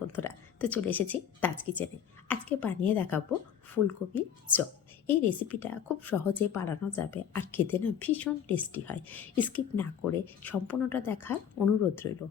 বন্ধুরা, তো চলে এসেছি তাজ কিচেনে আজকে বানিয়ে দেখাবো ফুলকপির চপ। এই রেসিপিটা খুব সহজে বানানো যাবে আর খেতে না ভীষণ টেস্টি হয়। স্কিপ না করে সম্পূর্ণটা দেখার অনুরোধ রইল।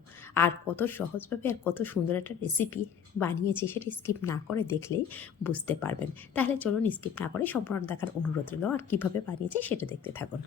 আর কত সহজভাবে আর কত সুন্দর একটা রেসিপি বানিয়েছি সেটা স্কিপ না করে দেখলেই বুঝতে পারবেন। তাহলে চলুন স্কিপ না করে সম্পূর্ণ দেখার অনুরোধ রইল আর কীভাবে বানিয়েছি সেটা দেখতে থাকুন।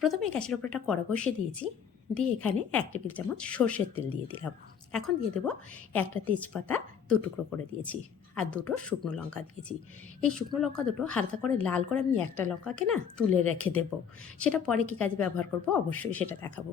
প্রথমে গ্যাসের উপর একটা কড়া বসিয়ে দিয়েছি। দিয়ে এখানে এক টেবিল চামচ সর্ষের তেল দিয়ে দিলাম। এখন দিয়ে দেবো একটা তেজপাতা দু টুকরো করে দিয়েছি আর দুটো শুকনো লঙ্কা দিয়েছি। এই শুকনো লঙ্কা দুটো হালকা করে লাল করে আমি একটা লঙ্কাকে না তুলে রেখে দেব। সেটা পরে কী কাজে ব্যবহার করব অবশ্যই সেটা দেখাবো।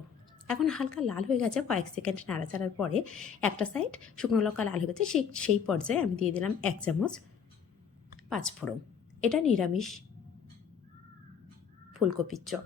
এখন হালকা লাল হয়ে গেছে, কয়েক সেকেন্ড নাড়াচাড়ার পরে একটা সাইড শুকনো লঙ্কা লাল হয়ে গেছে, সেই সেই পর্যায়ে আমি দিয়ে দিলাম এক চামচ পাঁচফোড়ন এটা নিরামিষ ফুলকপির চপ।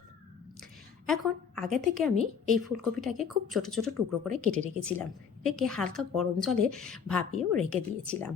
এখন আগে থেকে আমি এই ফুলকপিটাকে খুব ছোট ছোট টুকরো করে কেটে রেখেছিলাম। রেখে হালকা গরম জলে ভাপিয়েও রেখে দিয়েছিলাম।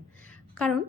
কারণ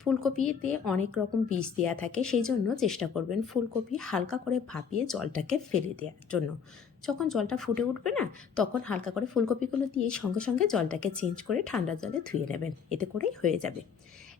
ফুলকপিতে অনেক রকম বীজ দেওয়া থাকে, সেই জন্য চেষ্টা করবেন ফুলকপি হালকা করে ভাপিয়ে জলটাকে ফেলে দেওয়ার জন্য। যখন জলটা ফুটে উঠবে না, তখন হালকা করে ফুলকপিগুলো দিয়ে সঙ্গে সঙ্গে জলটাকে চেঞ্জ করে ঠান্ডা জলে ধুয়ে নেবেন। এতে করেই হয়ে যাবে।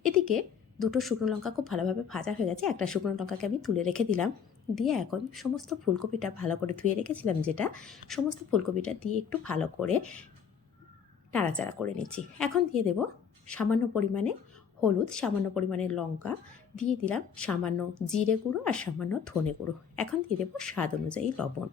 এদিকে দুটো শুকনো লঙ্কা খুব ভালোভাবে ভাজা হয়ে গেছে। একটা শুকনো লঙ্কাকে আমি তুলে রেখে দিলাম। দিয়ে এখন সমস্ত ফুলকপিটা ভালো করে ধুয়ে রেখেছিলাম যেটা সমস্ত ফুলকপিটা দিয়ে একটু ভালো করে নাড়াচাড়া করে নিচ্ছি। এখন দিয়ে দেব সামান্য পরিমাণে হলুদ, সামান্য পরিমাণে লঙ্কা, দিয়ে দিলাম সামান্য জিরে গুঁড়ো আর সামান্য ধনে গুঁড়ো। এখন দিয়ে দেবো স্বাদ অনুযায়ী লবণ।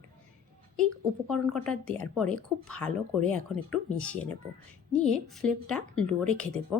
এই উপকরণ কটা দেওয়ার পরে খুব ভালো করে এখন একটু মিশিয়ে নেব। নিয়ে ফ্লেমটা লো রেখে দেবো।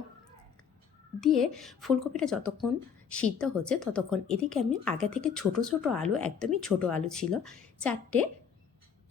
দিয়ে ফুলকপিটা যতক্ষণ সিদ্ধ হচ্ছে ততক্ষণ এদিকে আমি আগে থেকে ছোট ছোট আলু, একদমই ছোট আলু ছিল, চারটে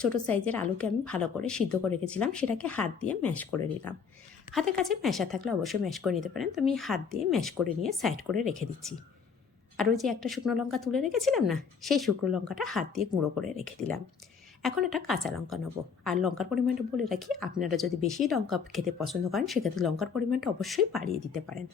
ছোট সাইজের আলুকে আমি ভালো করে সিদ্ধ করে রেখেছিলাম, সেটাকে হাত দিয়ে ম্যাশ করে নিলাম। হাতের কাছে ম্যাশা থাকলে অবশ্যই ম্যাশ করে নিতে পারেন। তো আমি হাত দিয়ে ম্যাশ করে নিয়ে সাইড করে রেখে দিচ্ছি। আর ওই যে একটা শুকনো লঙ্কা তুলে রেখেছিলাম না, সেই শুকনো লঙ্কাটা হাত দিয়ে গুঁড়ো করে রেখে দিলাম। এখন এটা কাঁচা লঙ্কা নেব। আর লঙ্কার পরিমাণটা বলে রাখি, আপনারা যদি বেশি লঙ্কা খেতে পছন্দ করেন, সেক্ষেত্রে লঙ্কার পরিমাণটা অবশ্যই বাড়িয়ে দিতে পারেন।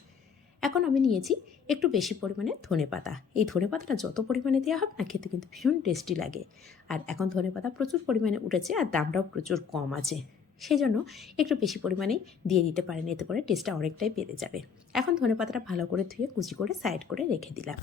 এখন আমি নিয়েছি একটু বেশি পরিমাণে ধনে পাতা। এই ধনে পাতাটা যত পরিমাণে দেওয়া হবে না খেতে কিন্তু ভীষণ টেস্টি লাগে। আর এখন ধনে পাতা প্রচুর পরিমাণে উঠেছে আর দামটাও প্রচুর কম আছে। সেই জন্য একটু বেশি পরিমাণেই দিয়ে দিতে পারেন, এতে করে টেস্টটা অনেকটাই বেড়ে যাবে। এখন ধনে পাতাটা ভালো করে ধুয়ে কুচি করে সাইড করে রেখে দিলাম।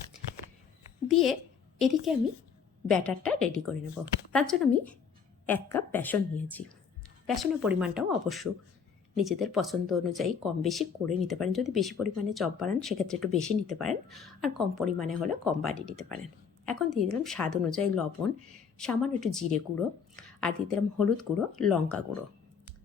দিয়ে এদিকে আমি ব্যাটারটা রেডি করে নেব। তার জন্য আমি এক কাপ বেসন নিয়েছি। বেসনের পরিমাণটাও অবশ্য নিজেদের পছন্দ অনুযায়ী কম বেশি করে নিতে পারেন। যদি বেশি পরিমাণে চপ বানান, সেক্ষেত্রে একটু বেশি নিতে পারেন আর কম পরিমাণে হলে কম বাড়িয়ে নিতে পারেন। এখন দিয়ে দিলাম স্বাদ অনুযায়ী লবণ, সামান্য একটু জিরে গুঁড়ো আর দিয়ে দিলাম হলুদ গুঁড়ো, লঙ্কা গুঁড়ো।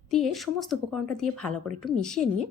দিয়ে সমস্ত উপকরণটা দিয়ে ভালো করে একটু মিশিয়ে নিয়ে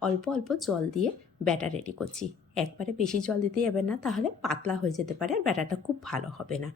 অল্প অল্প জল দিয়ে ব্যাটার রেডি করছি। একবারে বেশি জল দিতে যাবে না, তাহলে পাতলা হয়ে যেতে পারে আর ব্যাটারটা খুব ভালো হবে না।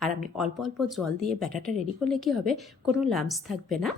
আর আমি অল্প অল্প জল দিয়ে ব্যাটারটা রেডি করলে কী হবে? কোনো লাম্পস থাকবে না।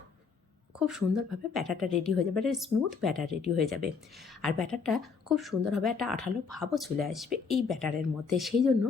খুব সুন্দরভাবে ব্যাটারটা রেডি হয়ে যাবে একটা স্মুথ ব্যাটার রেডি হয়ে যাবে। আর ব্যাটারটা খুব সুন্দরভাবে একটা আঠালো ভাবও চলে আসবে এই ব্যাটারের মধ্যে। সেই জন্য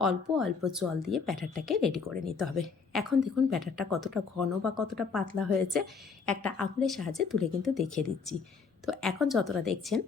অল্প অল্প জল দিয়ে ব্যাটারটাকে রেডি করে নিতে হবে। এখন দেখুন ব্যাটারটা কতটা ঘন বা কতটা পাতলা হয়েছে। একটা আঙুলের সাহায্যে তুলে কিন্তু দেখিয়ে দিচ্ছি। তো এখন যতটা দেখছেন,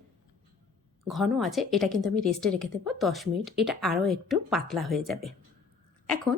ঘন আছে, এটা কিন্তু আমি রেস্টে রেখে দেবো দশ মিনিট। এটা আরও একটু পাতলা হয়ে যাবে। এখন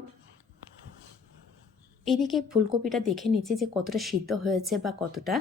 এদিকে ফুলকপিটা দেখে নিচ্ছি যে কতটা সিদ্ধ হয়েছে বা কতটা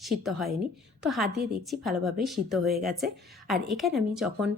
সিদ্ধ হয়নি। তো হাত দিয়ে দেখছি ভালোভাবে সিদ্ধ হয়ে গেছে। আর এখানে আমি যখন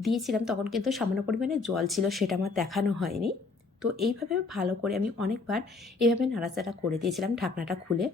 দিয়েছিলাম তখন কিন্তু সামান্য পরিমাণে জল ছিল, সেটা আমার দেখানো হয়নি। তো এইভাবে ভালো করে আমি অনেকবার এইভাবে নাড়াচাড়া করে দিয়েছিলাম ঢাকনাটা খুলে।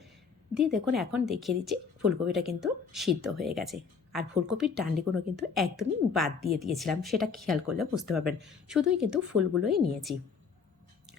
দিয়ে দেখুন, এখন দেখিয়ে দিচ্ছি ফুলকপিটা কিন্তু সিদ্ধ হয়ে গেছে। আর ফুলকপির ডান্ডিগুলো কিন্তু একদমই বাদ দিয়ে দিয়েছিলাম, সেটা খেয়াল করলে বুঝতে পারবেন। শুধুই কিন্তু ফুলগুলোই নিয়েছি।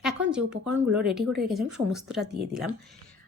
এখন যে উপকরণগুলো রেডি করে রেখেছিলাম, সমস্তটা দিয়ে দিলাম।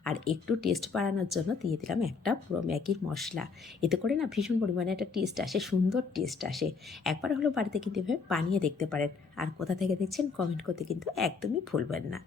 আর একটু টেস্ট বাড়ানোর জন্য দিয়ে দিলাম একটা পুরো ম্যাগির মশলা। এতে করে না ভীষণ পরিমাণে একটা টেস্ট আসে, সুন্দর টেস্ট আসে। একবার হলো বাড়িতে কিন্তু এভাবে বানিয়ে দেখতে পারেন। আর কোথা থেকে দেখছেন কমেন্ট করতে কিন্তু একদমই ভুলবেন না।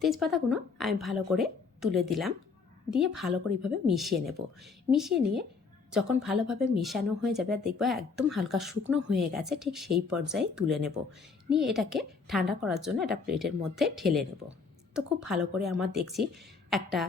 তেজপাতাগুলো আমি ভালো করে তুলে দিলাম। দিয়ে ভালো করে এইভাবে মিশিয়ে নেব। মিশিয়ে নিয়ে যখন ভালোভাবে মেশানো হয়ে যাবে আর দেখব একদম হালকা শুকনো হয়ে গেছে, ঠিক সেই পর্যায়ে তুলে নেব। নিয়ে এটাকে ঠান্ডা করার জন্য একটা প্লেটের মধ্যে ঢেলে নেব। তো খুব ভালো করে আমার দেখছি একটা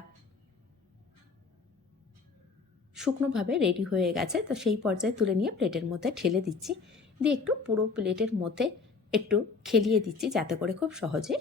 শুকনোভাবে রেডি হয়ে গেছে, তো সেই পর্যায়ে তুলে নিয়ে প্লেটের মধ্যে ঠেলে দিচ্ছি। দিয়ে একটু পুরো প্লেটের মধ্যে একটু খেলিয়ে দিচ্ছি যাতে করে খুব সহজে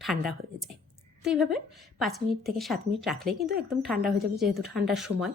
ঠান্ডা হয়ে যায়। তো এইভাবে পাঁচ মিনিট থেকে সাত মিনিট রাখলে কিন্তু একদম ঠান্ডা হয়ে যাবে, যেহেতু ঠান্ডার সময়।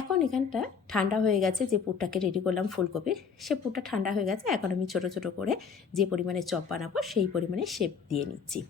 এখন এখানটা ঠান্ডা হয়ে গেছে, যে পুরটাকে রেডি করলাম ফুলকপি, সে পুরটা ঠান্ডা হয়ে গেছে, এখন আমি ছোট ছোট করে যে পরিমাণে চপ বানাবো, সেই পরিমাণে শেপ দিয়ে নিচ্ছি।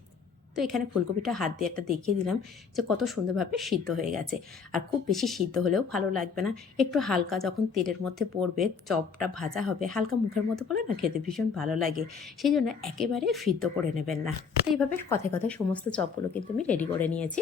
তো এখানে ফুলকপিটা হাত দিয়ে একটা দেখিয়ে দিলাম যে কত সুন্দরভাবে সিদ্ধ হয়ে গেছে। আর খুব বেশি সিদ্ধ হলেও ভালো লাগবে না। একটু হালকা যখন তেলের মধ্যে পড়বে, চপটা ভাজা হবে, হালকা মুখের মতো পড়ে না খেতে ভীষণ ভালো লাগে। সেই জন্য একেবারে সিদ্ধ করে নেবেন না। তো এইভাবে কথায় কথায় সমস্ত চপগুলো কিন্তু আমি রেডি করে নিয়েছি।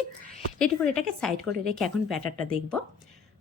রেডি করে এটাকে সাইড করে রেখে এখন ব্যাটারটা দেখব।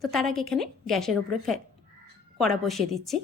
তো তার আগে এখানে গ্যাসের উপরে ফ্যা কড়া বসিয়ে দিচ্ছি।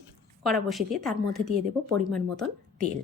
কড়া বসিয়ে দিয়ে তার মধ্যে দিয়ে দেবো পরিমাণ মতন তেল।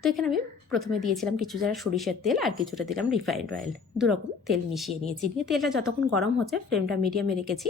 তো এখানে আমি প্রথমে দিয়েছিলাম কিছু যারা সরিষার তেল আর কিছুটা দিলাম রিফাইন্ড অয়েল দুরকম তেল মিশিয়ে নিয়েছি। নিয়ে তেলটা যতক্ষণ গরম হচ্ছে ফ্লেমটা মিডিয়ামে রেখেছি।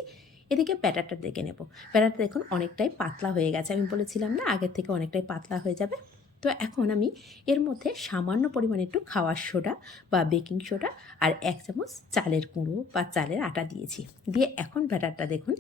এদিকে ব্যাটারটা দেখে নেব। ব্যাটারটা দেখুন অনেকটাই পাতলা হয়ে গেছে। আমি বলেছিলাম না, আগের থেকে অনেকটাই পাতলা হয়ে যাবে। তো এখন আমি এর মধ্যে সামান্য পরিমাণে একটু খাওয়ার সোডা বা বেকিং সোডা আর এক চামচ চালের গুঁড়ো বা চালের আটা দিয়েছি। দিয়ে এখন ব্যাটারটা দেখুন,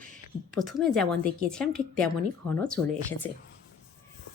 প্রথমে যেমন দেখিয়েছিলাম ঠিক তেমনই ঘন চলে এসেছে।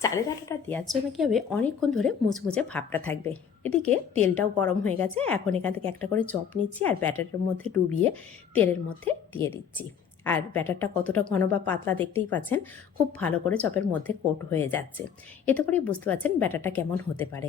চালের আটাটা দেওয়ার জন্য কী হবে? অনেকক্ষণ ধরে মুচমুচে ভাবটা থাকবে। এদিকে তেলটাও গরম হয়ে গেছে। এখন এখান থেকে একটা করে চপ নিচ্ছি আর ব্যাটারের মধ্যে ডুবিয়ে তেলের মধ্যে দিয়ে দিচ্ছি। আর ব্যাটারটা কতটা ঘন বা পাতলা দেখতেই পাচ্ছেন, খুব ভালো করে চপের মধ্যে কোট হয়ে যাচ্ছে। এতে করেই বুঝতে পারছেন ব্যাটারটা কেমন হতে পারে।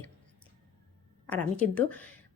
আর আমি কিন্তু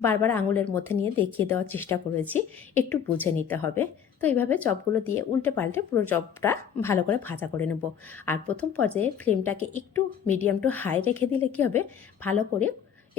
বারবার আঙুলের মধ্যে নিয়ে দেখিয়ে দেওয়ার চেষ্টা করেছি, একটু বুঝে নিতে হবে। তো এইভাবে চপগুলো দিয়ে উল্টে পাল্টে পুরো চপটা ভালো করে ভাজা করে নেব। আর প্রথম পর্যায়ে ফ্লেমটাকে একটু মিডিয়াম টু হাই রেখে দিলে কী হবে? ভালো করে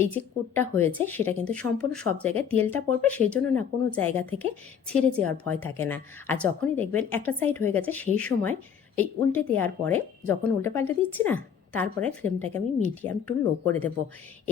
এই যে কোটটা হয়েছে, সেটা কিন্তু সম্পূর্ণ সব জায়গায় তেলটা পড়বে, সেই জন্য না কোনো জায়গা থেকে ছেড়ে যাওয়ার ভয় থাকে না। আর যখনই দেখবেন একটা সাইড হয়ে গেছে, সেই সময় এই উল্টে দেওয়ার পরে যখন উল্টে পাল্টে দিচ্ছি না, তারপরে ফ্লেমটাকে আমি মিডিয়াম টু লো করে দেবো।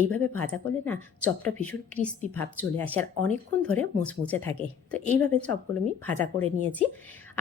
এইভাবে ভাজা করলে না চপটা ভীষণ ক্রিস্পি ভাব চলে আসে, আর অনেকক্ষণ ধরে মুচমুচে থাকে। তো এইভাবে চপগুলো আমি ভাজা করে নিয়েছি।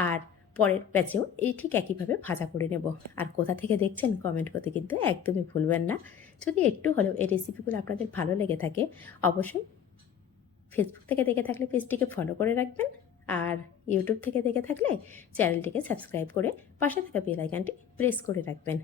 আর পরের প্যাচেও এই ঠিক একইভাবে ভাজা করে নেব। আর কোথা থেকে দেখছেন কমেন্ট করতে কিন্তু একদমই ভুলবেন না। যদি একটু হলেও এই রেসিপিগুলো আপনাদের ভালো লেগে থাকে, অবশ্যই ফেসবুক থেকে দেখে থাকলে পেজটিকে ফলো করে রাখবেন। আর ইউটিউব থেকে দেখে থাকলে চ্যানেলটিকে সাবস্ক্রাইব করে পাশে থাকা বেল আইকনটি প্রেস করে রাখবেন।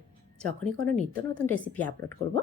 যখনই কোনো নিত্য নতুন রেসিপি আপলোড করব,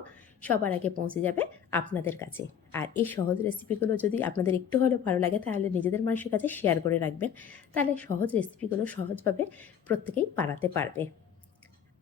সবার আগে পৌঁছে যাবে আপনাদের কাছে। আর এই সহজ রেসিপিগুলো যদি আপনাদের একটু হলেও ভালো লাগে, তাহলে নিজেদের মানুষের কাছে শেয়ার করে রাখবেন। তাহলে সহজ রেসিপিগুলো সহজভাবে প্রত্যেকেই বানাতে পারবে।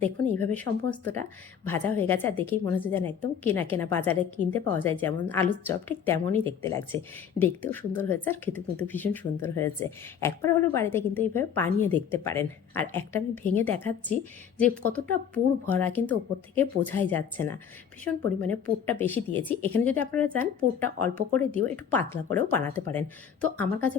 দেখুন, এইভাবে সমস্তটা ভাজা হয়ে গেছে আর দেখেই মনে হচ্ছে যেন একদম কেনা কেনা বাজারে কিনতে পাওয়া যায়। যেমন আলুর চপ ঠিক তেমনই দেখতে লাগছে। দেখতেও সুন্দর হয়েছে আর খেতে কিন্তু ভীষণ সুন্দর হয়েছে। একবার হলেও বাড়িতে কিন্তু এইভাবে বানিয়ে দেখতে পারেন। আর একটা আমি ভেঙে দেখাচ্ছি যে কতটা পুর ভরা কিন্তু ওপর থেকে বোঝাই যাচ্ছে না। ভীষণ পরিমাণে পুরটা বেশি দিয়েছি। এখানে যদি আপনারা চান পুরটা অল্প করে দিয়েও একটু পাতলা করেও বানাতে পারেন। তো আমার কাছে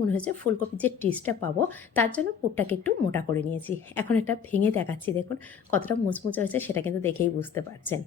মনে হয়েছে ফুলকপির যে টেস্টটা পাবো, তার জন্য পুরটাকে একটু মোটা করে নিয়েছি। এখন একটা ভেঙে দেখাচ্ছি দেখুন কতটা মুচমুচে হয়েছে সেটা কিন্তু দেখেই বুঝতে পারছেন।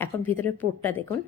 এখন ভিতরে পোটটা দেখুন,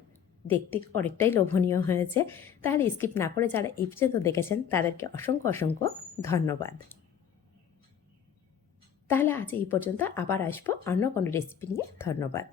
দেখতে অনেকটাই লোভনীয় হয়েছে। তাহলে স্কিপ না করে যারা এই পর্যন্ত দেখেছেন, তাদেরকে অসংখ্য অসংখ্য ধন্যবাদ। তাহলে আজ এই পর্যন্ত আবার আসব অন্য কোনো রেসিপি নিয়ে। ধন্যবাদ।